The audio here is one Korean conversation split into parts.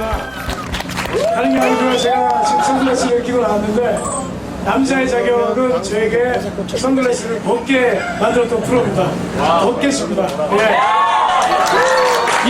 반갑습니다. 다른 게 아니고 제가 지금 선글라스를 끼고 나왔는데 남자의 자격은 저에게 선글라스를 벗게 만들었던 프로입니다. 벗겠습니다. 예.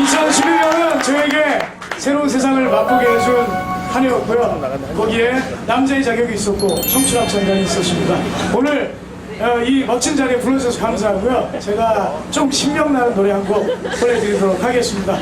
2011년은 저에게 새로운 세상을 맛보게 해준 한 해였고요. 거기에 남자의 자격이 있었고 청춘 합창단이 있었습니다. 오늘 어, 이 멋진 자리에 불러주셔서 감사하고요. 제가 좀 신명나는 노래 한 곡 보내드리도록 하겠습니다.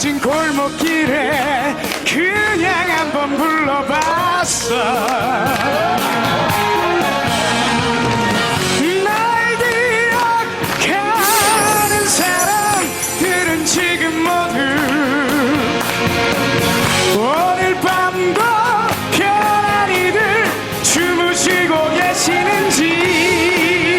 검어진 골목길에 그냥 한번 불러봤어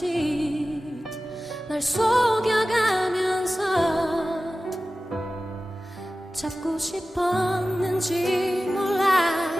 보내줬었지 날 속여가면서 잡고 싶었는지 몰라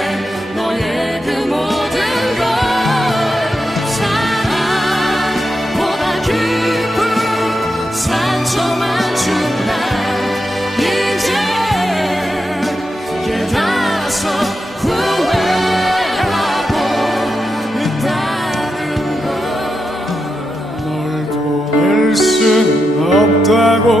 없다고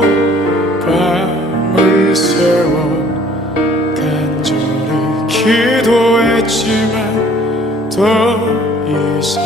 밤을 새워 간절히 기도했지만 더 이상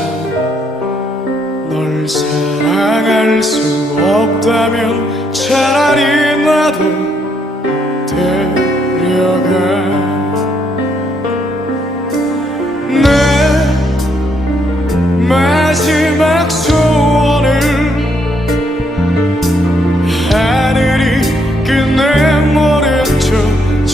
널 사랑할 수 없다면 차라리 나도 데려가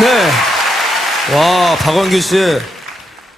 네. 와, 박원규 씨.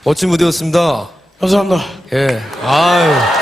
멋진 무대였습니다. 감사합니다. 예. 아유.